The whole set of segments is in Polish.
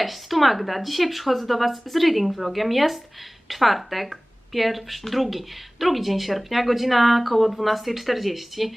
Cześć, tu Magda. Dzisiaj przychodzę do Was z reading vlogiem. Jest czwartek, pierwszy, drugi, drugi dzień sierpnia, godzina około 12.40.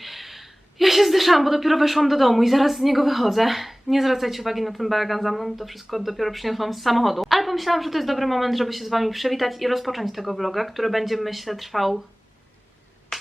Ja się zdyszałam, bo dopiero weszłam do domu i zaraz z niego wychodzę. Nie zwracajcie uwagi na ten bałagan za mną, to wszystko dopiero przyniosłam z samochodu. Ale pomyślałam, że to jest dobry moment, żeby się z Wami przywitać i rozpocząć tego vloga, który będzie, myślę, trwał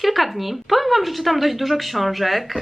kilka dni. Powiem Wam, że czytam dość dużo książek.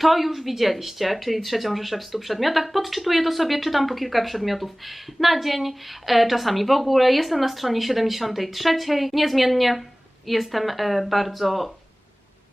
To już widzieliście, czyli trzecią rzeszę w 100 przedmiotach. Podczytuję to sobie, czytam po kilka przedmiotów na dzień, e, czasami w ogóle. Jestem na stronie 73. Niezmiennie jestem e, bardzo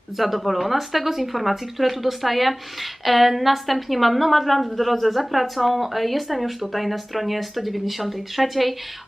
zadowolona z tego, z informacji, które tu dostaję. E, Następnie mam Nomadland w drodze za pracą. E, Jestem już tutaj na stronie 193.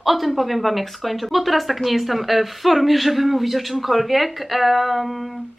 O tym powiem Wam jak skończę, bo teraz tak nie jestem e, w formie, żeby mówić o czymkolwiek. Em,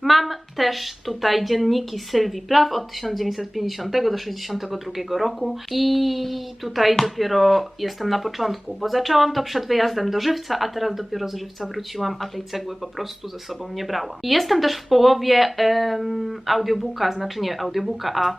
Mam też tutaj dzienniki Sylwii Plath od 1950 do 62 roku i tutaj dopiero jestem na początku, bo zaczęłam to przed wyjazdem do Żywca, a teraz dopiero z Żywca wróciłam, a tej cegły po prostu ze sobą nie brałam. Jestem też w połowie em, audiobooka, znaczy nie audiobooka, a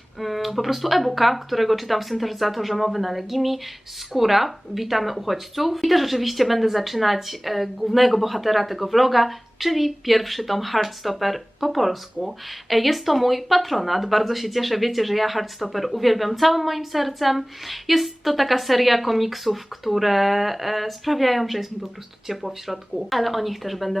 mm, po prostu e-booka, którego czytam w syntezatorze mowy na Legimi, Skóra, Witamy Uchodźców. I też oczywiście będę zaczynać e, głównego bohatera tego vloga, czyli pierwszy tom Heartstopper po polsku. E, Jest to mój patronat, bardzo się cieszę, wiecie, że ja Heartstopper uwielbiam całym moim sercem. Jest to taka seria komiksów, które e, sprawiają, że jest mi po prostu ciepło w środku, ale o nich też będę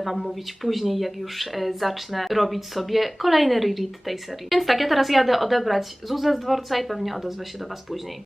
Wam mówić później, jak już e, zacznę robić sobie kolejny reread tej serii. Więc tak, ja teraz jadę odebrać Zuzę z dworca i pewnie odezwę się do Was później.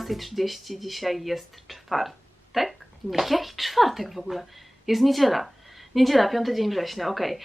19.30 dzisiaj jest czwartek. Nie, jaki czwartek w ogóle? Jest niedziela. Niedziela, piąty dzień września, okej. Okay.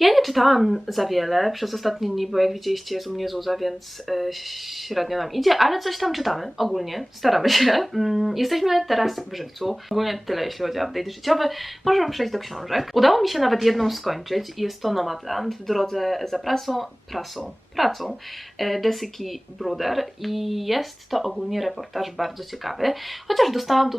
Ja nie czytałam za wiele przez ostatnie dni, bo jak widzieliście jest u mnie Zuza, więc yy, średnio nam idzie, ale coś tam czytamy ogólnie, staramy się. Mm, jesteśmy teraz w żywcu. Ogólnie tyle jeśli chodzi o update życiowy. Możemy przejść do książek. Udało mi się nawet jedną skończyć i jest to Nomadland w drodze za prasą, prasą, pracą e, Jessiki Bruder i jest to ogólnie reportaż bardzo ciekawy, chociaż dostałam tu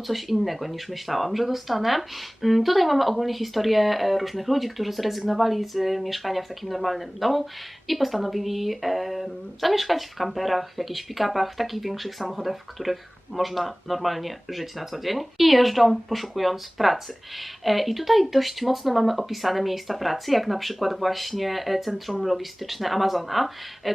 coś innego niż myślałam, że dostanę. Mm, Tutaj mamy ogólnie historię e, różnych ludzi, którzy zrezygnowali z mieszkania w takim normalnym domu i postanowili em, zamieszkać w kamperach, w jakichś pick-upach, w takich większych samochodach, w których można normalnie żyć na co dzień i jeżdżą poszukując pracy. E, I tutaj dość mocno mamy opisane miejsca pracy, jak na przykład właśnie e, centrum logistyczne Amazona, e,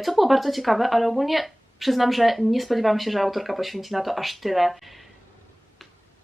co było bardzo ciekawe, ale ogólnie przyznam, że nie spodziewałam się, że autorka poświęci na to aż tyle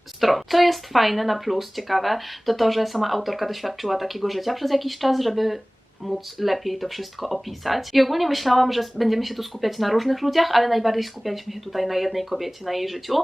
stron. Co jest fajne na plus, ciekawe, to to, że sama autorka doświadczyła takiego życia przez jakiś czas, żeby móc lepiej to wszystko opisać. I ogólnie myślałam, że będziemy się tu skupiać na różnych ludziach, ale najbardziej skupialiśmy się tutaj na jednej kobiecie, na jej życiu,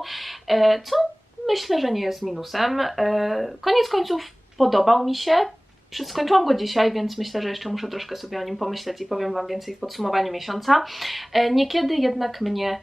e, co myślę, że nie jest minusem. E, Koniec końców podobał mi się. Skończyłam go dzisiaj, więc myślę, że jeszcze muszę troszkę sobie o nim pomyśleć i powiem Wam więcej w podsumowaniu miesiąca. E, Niekiedy jednak mnie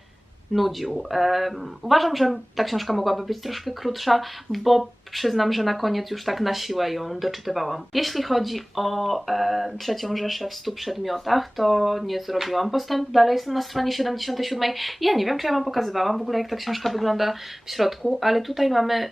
nudził. Em, uważam, że ta książka mogłaby być troszkę krótsza, bo przyznam, że na koniec już tak na siłę ją doczytywałam. Jeśli chodzi o e, trzecią rzeszę w 100 przedmiotach, to nie zrobiłam postępu. Dalej jestem na stronie 77. Ja nie wiem, czy ja Wam pokazywałam w ogóle, jak ta książka wygląda w środku, ale tutaj mamy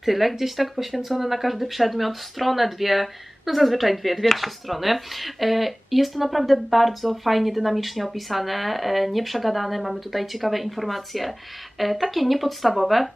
tyle gdzieś tak poświęcone na każdy przedmiot, stronę, dwie, no zazwyczaj dwie, dwie, trzy strony. E, Jest to naprawdę bardzo fajnie, dynamicznie opisane, e, nieprzegadane, mamy tutaj ciekawe informacje, e, takie niepodstawowe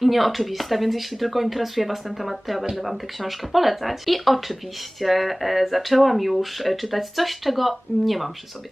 i nieoczywiste, więc jeśli tylko interesuje Was ten temat, to ja będę Wam tę książkę polecać. I oczywiście e, zaczęłam już e, czytać coś, czego nie mam przy sobie,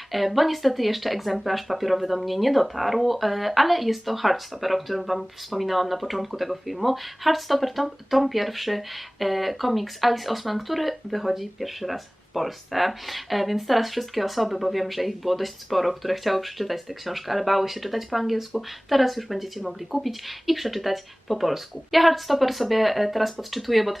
e, bo niestety jeszcze egzemplarz papierowy do mnie nie dotarł, e, ale jest to Heartstopper, o którym Wam wspominałam na początku tego filmu. Heartstopper tom, tom pierwszy, e, komiks Alice Osman, który wychodzi pierwszy raz Polsce. E, Więc teraz wszystkie osoby, bo wiem, że ich było dość sporo, które chciały przeczytać tę książkę, ale bały się czytać po angielsku, teraz już będziecie mogli kupić i przeczytać po polsku. Ja Heartstopper sobie e, teraz podczytuję, bo to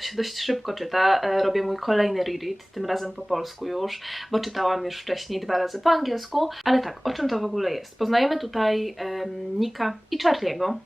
się dość szybko czyta. E, Robię mój kolejny reread, tym razem po polsku już, bo czytałam już wcześniej dwa razy po angielsku. Ale tak, o czym to w ogóle jest? Poznajemy tutaj Nika i Charliego.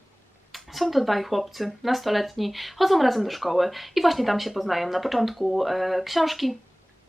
Są to dwaj chłopcy, nastoletni, chodzą razem do szkoły i właśnie tam się poznają. Na początku e, książki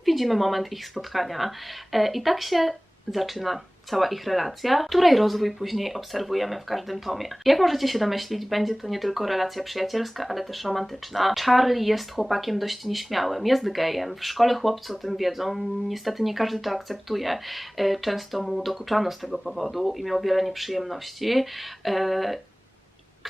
widzimy moment ich spotkania e, i tak się zaczyna cała ich relacja, której rozwój później obserwujemy w każdym tomie. Jak możecie się domyślić, będzie to nie tylko relacja przyjacielska, ale też romantyczna. Charlie jest chłopakiem dość nieśmiałym, jest gejem. W szkole chłopcy o tym wiedzą. Niestety nie każdy to akceptuje. E, Często mu dokuczano z tego powodu i miał wiele nieprzyjemności.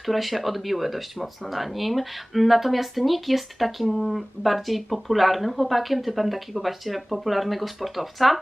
Które się odbiły dość mocno na nim. Natomiast Nick jest takim bardziej popularnym chłopakiem, typem takiego właśnie popularnego sportowca.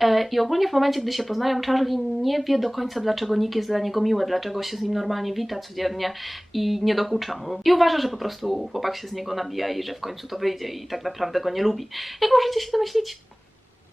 E, I ogólnie w momencie, gdy się poznają, Charlie nie wie do końca, dlaczego Nick jest dla niego miły, dlaczego się z nim normalnie wita codziennie i nie dokucza mu. I uważa, że po prostu chłopak się z niego nabija i że w końcu to wyjdzie i tak naprawdę go nie lubi. Jak możecie się domyślić,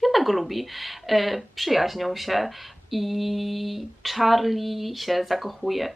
jednak go lubi. E, Przyjaźnią się i Charlie się zakochuje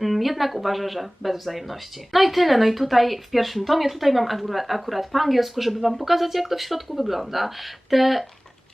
Mm, Jednak uważa, że bez wzajemności. No i tyle. No i tutaj w pierwszym tomie, tutaj mam akurat, akurat po angielsku, żeby Wam pokazać, jak to w środku wygląda. Te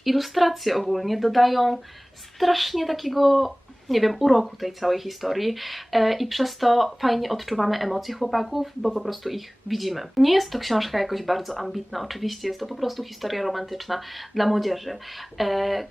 ilustracje ogólnie dodają strasznie takiego, nie wiem, uroku tej całej historii e, i przez to fajnie odczuwamy emocje chłopaków, bo po prostu ich widzimy. Nie jest to książka jakoś bardzo ambitna, oczywiście, jest to po prostu historia romantyczna dla młodzieży. E,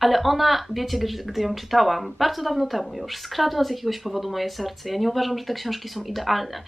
ale ona, wiecie, gdy, ją czytałam, bardzo dawno temu już, skradła z jakiegoś powodu moje serce. Ja nie uważam, że te książki są idealne,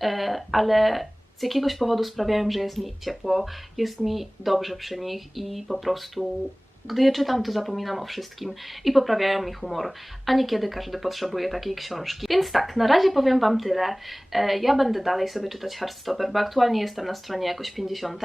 e, ale z jakiegoś powodu sprawiają, że jest mi ciepło, jest mi dobrze przy nich i po prostu, gdy je czytam, to zapominam o wszystkim i poprawiają mi humor, a niekiedy każdy potrzebuje takiej książki. Więc tak, na razie powiem Wam tyle. E, ja będę dalej sobie czytać Heartstopper, bo aktualnie jestem na stronie jakoś 50,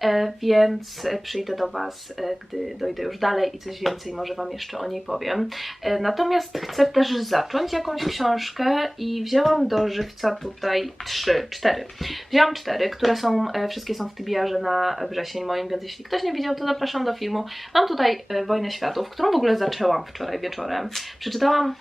e, więc przyjdę do Was, e, gdy dojdę już dalej i coś więcej może Wam jeszcze o niej powiem. E, Natomiast chcę też zacząć jakąś książkę i wzięłam do żywca tutaj trzy, cztery. Wzięłam cztery, które są, e, wszystkie są w TBR-ze na wrzesień moim, więc jeśli ktoś nie widział, to zapraszam do filmu. Mam tutaj e, Wojnę Światów, którą w ogóle zaczęłam wczoraj wieczorem. Przeczytałam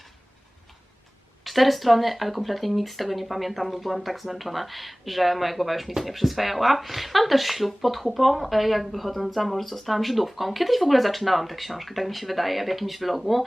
cztery strony, ale kompletnie nic z tego nie pamiętam, bo byłam tak zmęczona, że moja głowa już nic nie przyswajała. Mam też ślub pod chupą, e, jak wychodząc za mąż zostałam Żydówką. Kiedyś w ogóle zaczynałam tę książkę, tak mi się wydaje, w jakimś vlogu,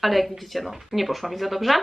ale jak widzicie, no nie poszło mi za dobrze.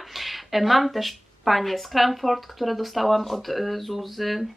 E, Mam też Panie z Cranford, które dostałam od Zuzy.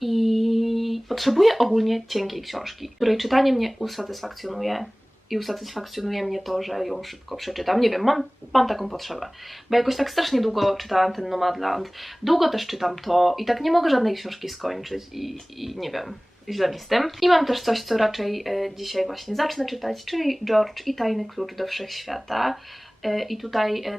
I potrzebuję ogólnie cienkiej książki, której czytanie mnie usatysfakcjonuje i usatysfakcjonuje mnie to, że ją szybko przeczytam. Nie wiem, mam, mam taką potrzebę, bo jakoś tak strasznie długo czytałam ten Nomadland, długo też czytam to i tak nie mogę żadnej książki skończyć i, i nie wiem, źle mi z tym. I mam też coś, co raczej e, dzisiaj właśnie zacznę czytać, czyli George i Tajny Klucz do Wszechświata. E, I tutaj e,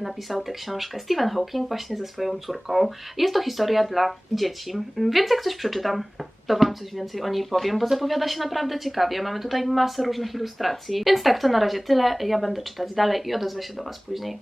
napisał tę książkę Stephen Hawking właśnie ze swoją córką. Jest to historia dla dzieci, Mm, więc jak coś przeczytam, to Wam coś więcej o niej powiem, bo zapowiada się naprawdę ciekawie. Mamy tutaj masę różnych ilustracji. Więc tak, to na razie tyle. Ja będę czytać dalej i odezwę się do Was później.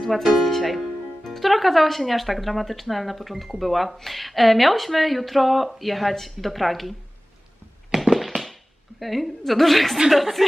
Sytuacja dzisiaj, która okazała się nie aż tak dramatyczna, ale na początku była. E, miałyśmy jutro jechać do Pragi. Okej, za dużo ekscytacji.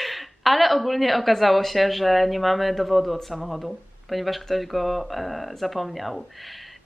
ale ogólnie okazało się, że nie mamy dowodu od samochodu, ponieważ ktoś go e, zapomniał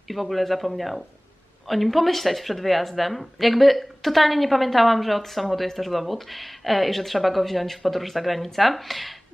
i w ogóle zapomniał o nim pomyśleć przed wyjazdem. Jakby totalnie nie pamiętałam, że od samochodu jest też dowód e, i że trzeba go wziąć w podróż za granicę.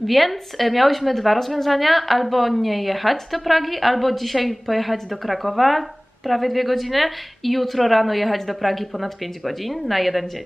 Więc e, miałyśmy dwa rozwiązania: albo nie jechać do Pragi, albo dzisiaj pojechać do Krakowa prawie dwie godziny i jutro rano jechać do Pragi ponad 5 godzin na jeden dzień.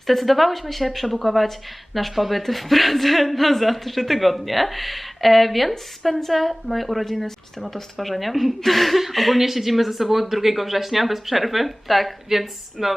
Zdecydowałyśmy się przebukować nasz pobyt w Pradze na za trzy tygodnie, e, więc spędzę moje urodziny z tym oto stworzeniem. Ogólnie siedzimy ze sobą od 2 września bez przerwy, Tak, więc no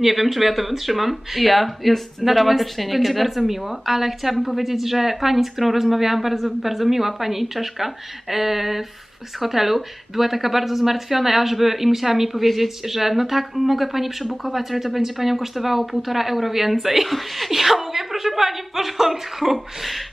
nie wiem, czy ja to wytrzymam. ja. Jest dramatycznie będzie niekiedy. bardzo miło, ale chciałabym powiedzieć, że pani, z którą rozmawiałam, bardzo, bardzo miła pani Czeszka e, z hotelu, była taka bardzo zmartwiona, ażby i musiała mi powiedzieć, że no tak, mogę pani przebukować, ale to będzie panią kosztowało półtora euro więcej. Ja mówię, proszę pani, w porządku.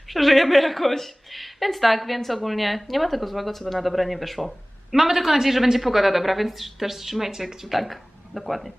Przeżyjemy jakoś. Więc tak, więc ogólnie nie ma tego złego, co by na dobre nie wyszło. Mamy tylko nadzieję, że będzie pogoda dobra, więc też trzymajcie kciuki. Tak, dokładnie.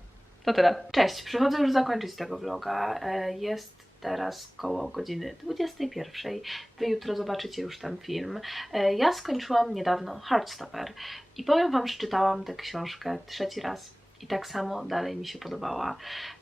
To tyle. Cześć, przychodzę już zakończyć tego vloga. E, Jest teraz koło godziny 21. Wy jutro zobaczycie już ten film. E, Ja skończyłam niedawno Heartstopper i powiem Wam, że czytałam tę książkę trzeci raz i tak samo dalej mi się podobała.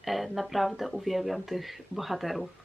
E, Naprawdę uwielbiam tych bohaterów.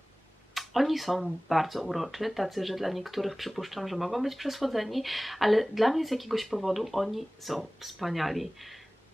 Oni są bardzo uroczy, tacy, że dla niektórych przypuszczam, że mogą być przesłodzeni, ale dla mnie z jakiegoś powodu oni są wspaniali.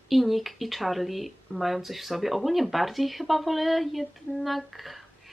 I Nick i Charlie mają coś w sobie. Ogólnie bardziej chyba wolę jednak.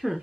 Hmm.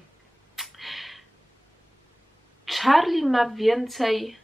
Charlie ma więcej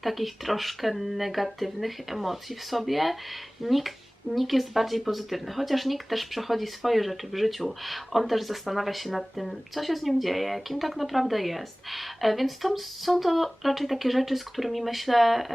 takich troszkę negatywnych emocji w sobie. Nick, Nick jest bardziej pozytywny, chociaż Nick też przechodzi swoje rzeczy w życiu. On też zastanawia się nad tym, co się z nim dzieje, kim tak naprawdę jest. E, Więc to, są to raczej takie rzeczy, z którymi myślę,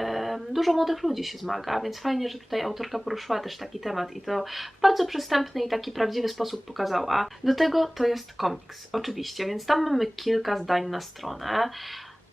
dużo młodych ludzi się zmaga, więc fajnie, że tutaj autorka poruszyła też taki temat i to w bardzo przystępny i taki prawdziwy sposób pokazała. Do tego to jest komiks, oczywiście, więc tam mamy kilka zdań na stronę,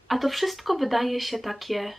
a to wszystko wydaje się takie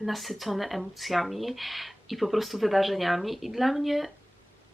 nasycone emocjami i po prostu wydarzeniami i dla mnie,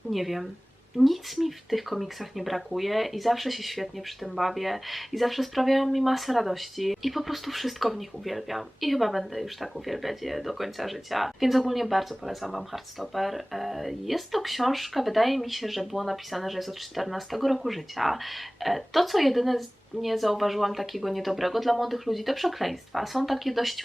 nie wiem, nic mi w tych komiksach nie brakuje i zawsze się świetnie przy tym bawię i zawsze sprawiają mi masę radości i po prostu wszystko w nich uwielbiam i chyba będę już tak uwielbiać je do końca życia. Więc ogólnie bardzo polecam Wam Heartstopper. E, Jest to książka, wydaje mi się, że było napisane, że jest od 14 roku życia. E, To, co jedyne nie zauważyłam takiego niedobrego dla młodych ludzi, to przekleństwa. Są takie dość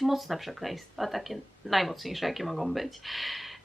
mocne przekleństwa, takie najmocniejsze, jakie mogą być.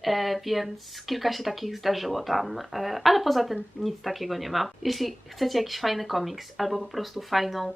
E, więc kilka się takich zdarzyło tam, e, ale poza tym nic takiego nie ma. Jeśli chcecie jakiś fajny komiks albo po prostu fajną,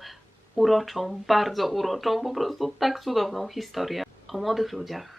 uroczą, bardzo uroczą, po prostu tak cudowną historię o młodych ludziach,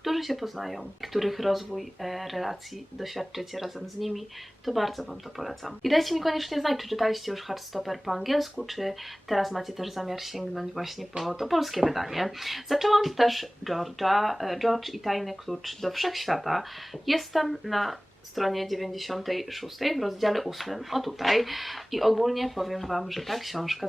którzy się poznają, których rozwój e, relacji doświadczycie razem z nimi, to bardzo Wam to polecam. I dajcie mi koniecznie znać, czy czytaliście już Heartstopper po angielsku, czy teraz macie też zamiar sięgnąć właśnie po to polskie wydanie. Zaczęłam też George'a, e, George i tajny klucz do wszechświata. Jestem na stronie 96 w rozdziale 8, o tutaj. I ogólnie powiem Wam, że ta książka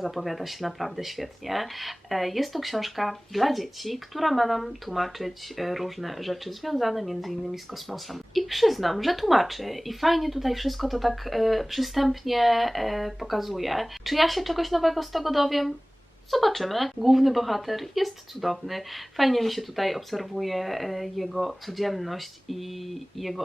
zapowiada się naprawdę świetnie. E, Jest to książka dla dzieci, która ma nam tłumaczyć e, różne rzeczy związane innymi z kosmosem. I przyznam, że tłumaczy i fajnie tutaj wszystko to tak e, przystępnie pokazuje. Czy ja się czegoś nowego z tego dowiem? Zobaczymy. Główny bohater jest cudowny. Fajnie mi się tutaj obserwuje e, jego codzienność i jego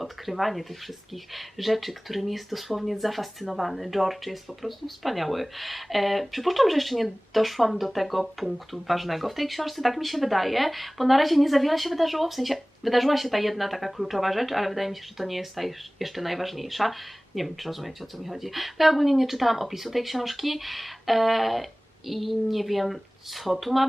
odkrywanie tych wszystkich rzeczy, którymi jest dosłownie zafascynowany. George jest po prostu wspaniały. E, przypuszczam, że jeszcze nie doszłam do tego punktu ważnego w tej książce, tak mi się wydaje, bo na razie nie za wiele się wydarzyło, w sensie wydarzyła się ta jedna taka kluczowa rzecz, ale wydaje mi się, że to nie jest ta jeszcze najważniejsza. Nie wiem, czy rozumiecie, o co mi chodzi. Bo ja ogólnie nie czytałam opisu tej książki e, i nie wiem, co tu ma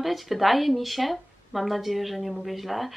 być. Wydaje mi się, mam nadzieję, że nie mówię źle,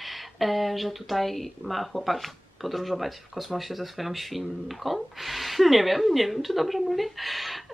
e, że tutaj ma chłopak podróżować w kosmosie ze swoją świnką. nie wiem, nie wiem, czy dobrze mówię.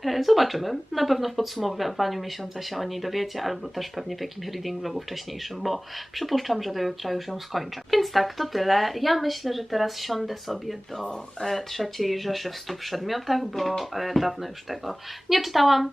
E, Zobaczymy. Na pewno w podsumowaniu miesiąca się o niej dowiecie, albo też pewnie w jakimś reading vlogu wcześniejszym, bo przypuszczam, że do jutra już ją skończę. Więc tak, to tyle. Ja myślę, że teraz siądę sobie do e, trzeciej rzeszy w stu przedmiotach, bo dawno już tego nie czytałam.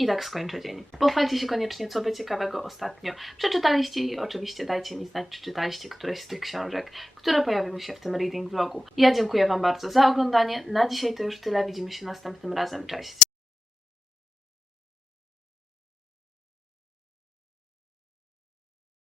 I tak skończę dzień. Pochwalcie się koniecznie, co wy ciekawego ostatnio przeczytaliście i oczywiście dajcie mi znać, czy czytaliście któreś z tych książek, które pojawiły się w tym reading vlogu. Ja dziękuję Wam bardzo za oglądanie. Na dzisiaj to już tyle. Widzimy się następnym razem. Cześć!